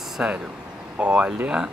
Sério, olha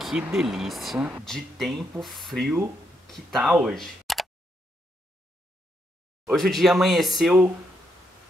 que delícia de tempo frio que tá hoje. Hoje o dia amanheceu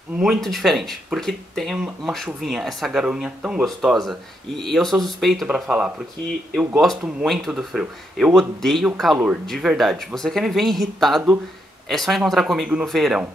muito diferente, porque tem uma chuvinha, essa garoinha tão gostosa, e eu sou suspeito para falar, porque eu gosto muito do frio. Eu odeio o calor, de verdade. Você quer me ver irritado, é só encontrar comigo no verão.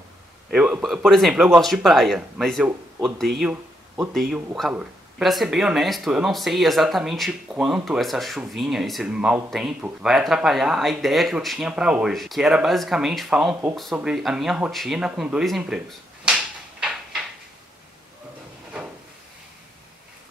Eu, por exemplo, eu gosto de praia, mas eu odeio, odeio o calor. Para ser bem honesto, eu não sei exatamente quanto essa chuvinha, esse mau tempo, vai atrapalhar a ideia que eu tinha para hoje, que era basicamente falar um pouco sobre a minha rotina com dois empregos.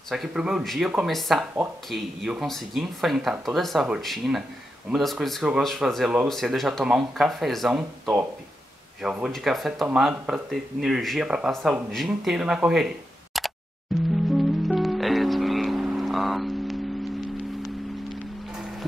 Só que pro meu dia começar ok e eu conseguir enfrentar toda essa rotina, uma das coisas que eu gosto de fazer logo cedo é já tomar um cafezão top. Já vou de café tomado para ter energia para passar o dia inteiro na correria.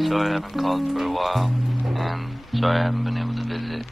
Sorry I haven't called for a while, and sorry I haven't been able to visit.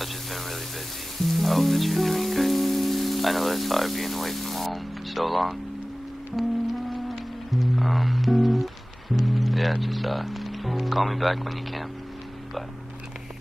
I've just been really busy. I hope that you're doing good. I know that's hard being away from home for so long. Um, yeah, just uh, call me back when you can. Bye.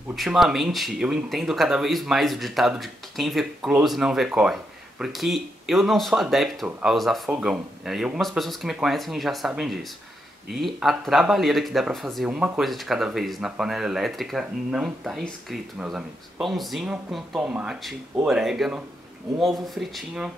Ultimamente eu entendo cada vez mais o ditado de que quem vê close não vê corre. Porque eu não sou adepto a usar fogão. E algumas pessoas que me conhecem já sabem disso. E a trabalheira que dá pra fazer uma coisa de cada vez na panela elétrica não tá escrito, meus amigos. Pãozinho com tomate, orégano, um ovo fritinho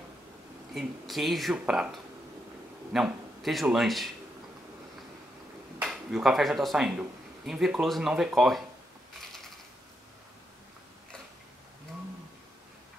e queijo prato. Não, queijo lanche. E o café já tá saindo. Quem vê close não vê corre.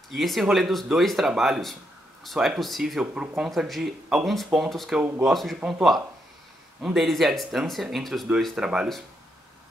E esse rolê dos dois trabalhos só é possível por conta de alguns pontos que eu gosto de pontuar. Um deles é a distância entre os dois trabalhos.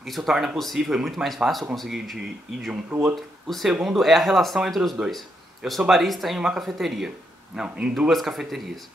Isso torna possível e muito mais fácil conseguir de ir de um para o outro. O segundo é a relação entre os dois. Eu sou barista em uma cafeteria. Não, em duas cafeterias.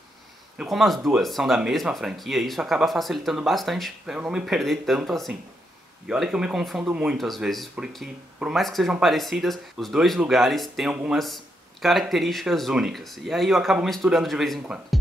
E como as duas são da mesma franquia, isso acaba facilitando bastante para eu não me perder tanto assim. E olha que eu me confundo muito às vezes, porque por mais que sejam parecidas, os dois lugares têm algumas características únicas. E aí eu acabo misturando de vez em quando.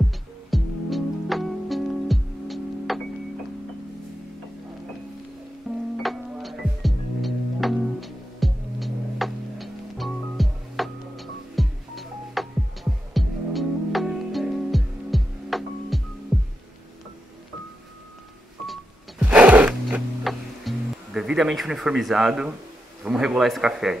Devidamente uniformizado. Vamos regular esse café.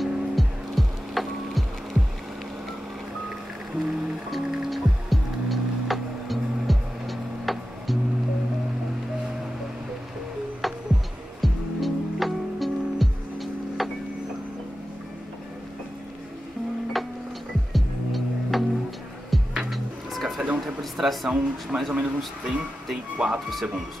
Deu um tempo de extração de mais ou menos uns 34 segundos.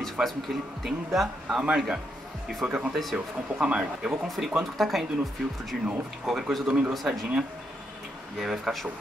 Isso faz com que ele tenda a amargar. E foi o que aconteceu, ficou um pouco amargo. Eu vou conferir quanto que tá caindo no filtro de novo. Qualquer coisa eu dou uma engrossadinha e aí vai ficar show.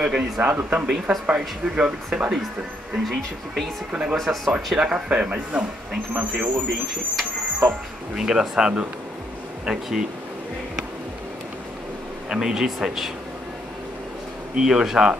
Organizado também faz parte do job de ser barista. Tem gente que pensa que o negócio é só tirar café, mas não, tem que manter o ambiente top. O engraçado é que é meio dia e sete. E eu já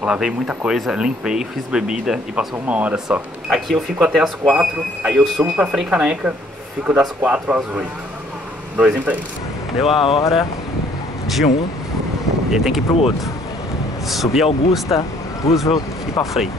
lavei muita coisa, limpei, fiz bebida e passou uma hora só. Aqui eu fico até as quatro, aí eu subo pra Frei Caneca, fico das quatro às oito. Dois empregos. Deu a hora de um e aí tem que ir pro outro. Subir Augusta, Roosevelt e pra Frei.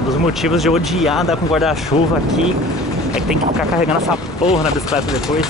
Um dos motivos de odiar andar com guarda-chuva aqui é que tem que ficar carregando essa porra na bicicleta depois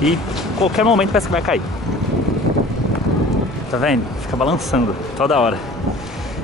e qualquer momento parece que vai cair. Tá vendo? Fica balançando toda hora.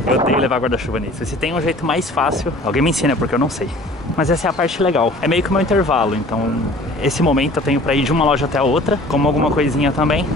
Eu odeio levar guarda-chuva nisso. Se tem um jeito mais fácil, alguém me ensina, porque eu não sei. Mas essa é a parte legal. É meio que o meu intervalo, então esse momento eu tenho pra ir de uma loja até a outra, como alguma coisinha também,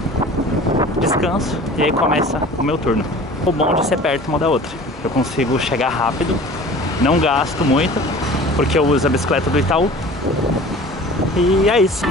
descanso e aí começa o meu turno. O bom de ser perto uma da outra. Eu consigo chegar rápido, não gasto muito, porque eu uso a bicicleta do Itaú. E é isso.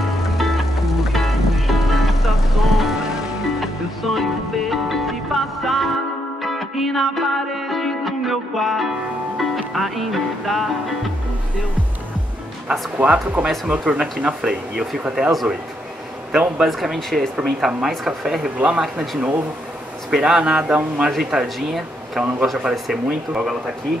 Às quatro começa o meu turno aqui na Frei e eu fico até às oito. Então, basicamente é experimentar mais café, regular a máquina de novo, esperar a Ana dar uma ajeitadinha, que ela não gosta de aparecer muito, logo ela tá aqui.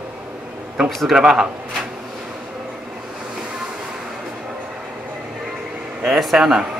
Então preciso gravar rápido. Essa é a Ana.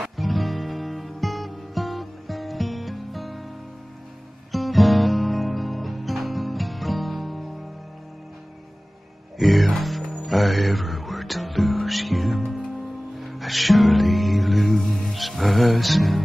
Surely lose myself.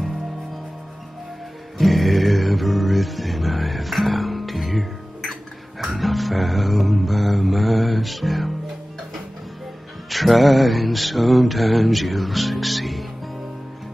Everything I have found here, I've not found by myself. Try and sometimes you'll succeed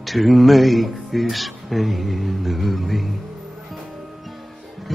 to make this man of me.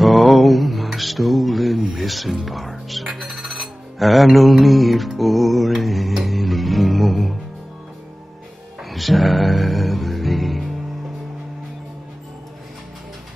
All my stolen missing parts. I've no need for any more. As I believe,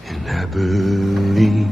and I believe,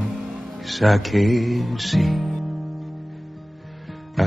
'cause I can see.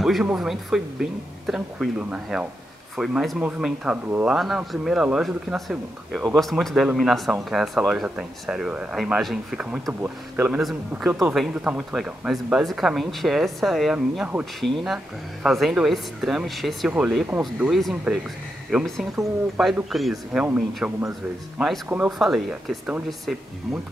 Hoje o movimento foi bem tranquilo, na real. Foi mais movimentado lá na primeira loja do que na segunda. Eu, eu gosto muito da iluminação que essa loja tem, sério. A imagem fica muito boa. Pelo menos o que eu tô vendo tá muito legal. Mas basicamente essa é a minha rotina fazendo esse trâmite, esse rolê com os dois empregos. Eu me sinto o pai do Cris, realmente, algumas vezes. Mas como eu falei, a questão de ser muito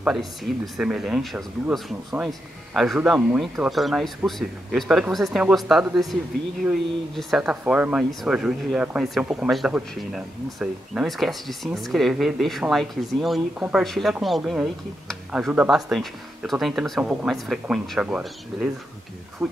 parecido e semelhante às duas funções ajuda muito a tornar isso possível. Eu espero que vocês tenham gostado desse vídeo e de certa forma isso ajude a conhecer um pouco mais da rotina, não sei. Não esquece de se inscrever, deixa um likezinho e compartilha com alguém aí que ajuda bastante. Eu tô tentando ser um pouco mais frequente agora, beleza? Fui!